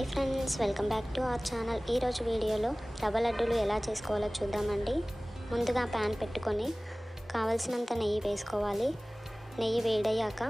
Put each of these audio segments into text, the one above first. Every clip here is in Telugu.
Hi friends welcome back to our channel. ఈరోజు వీడియోలో రవ్వ లడ్డూలు ఎలా చేసుకోవాలో చూద్దామండి. ముందుగా ప్యాన్ పెట్టుకొని కావలసినంత నెయ్యి వేసుకోవాలి. నెయ్యి వేడయ్యాక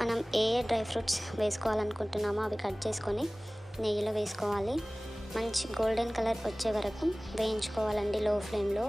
మనం ఏ ఏ డ్రై ఫ్రూట్స్ వేసుకోవాలనుకుంటున్నామో అవి కట్ చేసుకొని నెయ్యిలో వేసుకోవాలి. మంచి గోల్డెన్ కలర్ వచ్చే వరకు వేయించుకోవాలండి లో ఫ్లేమ్లో.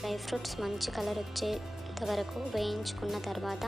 డ్రై ఫ్రూట్స్ మంచి కలర్ వచ్చేంత వరకు వేయించుకున్న తర్వాత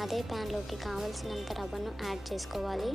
అదే ప్యాన్లోకి కావలసినంత రవ్వను యాడ్ చేసుకోవాలి.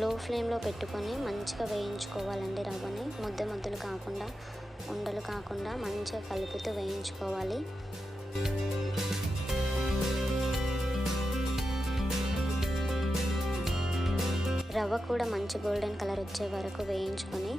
లో ఫ్లేమ్లో పెట్టుకొని మంచిగా వేయించుకోవాలండి రవ్వని. ముద్ద ముద్దలు కాకుండా ఉండలు కాకుండా మంచిగా కలుపుతూ వేయించుకోవాలి. రవ్వ కూడా మంచి గోల్డెన్ కలర్ వచ్చే వరకు వేయించుకొని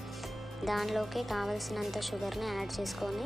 దానిలోకి కావలసినంత షుగర్ని యాడ్ చేసుకొని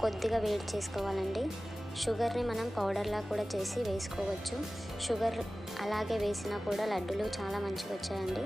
కొద్దిగా వేడి చేసుకోవాలండి. షుగర్ని మనం పౌడర్లా కూడా చేసి వేసుకోవచ్చు. షుగర్ అలాగే వేసినా కూడా లడ్డూలు చాలా మంచిగా వచ్చాయండి.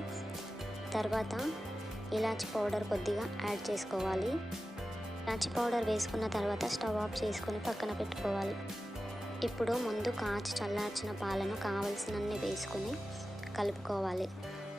తర్వాత ఇలాచి పౌడర్ కొద్దిగా యాడ్ చేసుకోవాలి. ఇలాచి పౌడర్ వేసుకున్న తర్వాత స్టవ్ ఆఫ్ చేసుకొని పక్కన పెట్టుకోవాలి. ఇప్పుడు ముందు కాచి చల్లార్చిన పాలను కావలసినన్ని వేసుకొని కలుపుకోవాలి.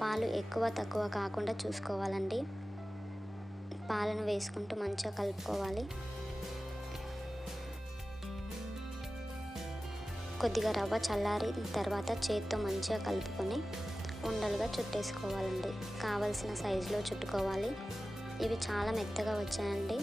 పాలు ఎక్కువ తక్కువ కాకుండా చూసుకోవాలండి. పాలను వేసుకుంటూ మంచిగా కలుపుకోవాలి. కొద్దిగా రవ్వ చల్లారి తర్వాత చేతితో మంచిగా కలుపుకొని ఉండలుగా చుట్టేసుకోవాలండి. కావలసిన సైజులో చుట్టుకోవాలి. ఇవి చాలా మెత్తగా వచ్చాయండి.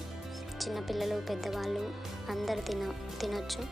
చిన్నపిల్లలు పెద్దవాళ్ళు అందరు తిన తినొచ్చు.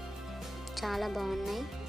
చాలా బాగున్నాయి.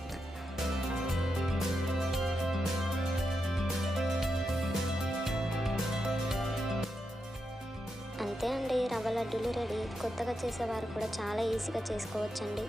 అంతే అండి రవ్వ లడ్డూలు రెడీ. కొత్తగా చేసేవారు కూడా చాలా ఈజీగా చేసుకోవచ్చండి.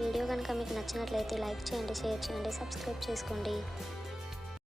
వీడియో కనుక మీకు నచ్చినట్లయితే లైక్ చేయండి షేర్ చేయండి సబ్స్క్రైబ్ చేసుకోండి.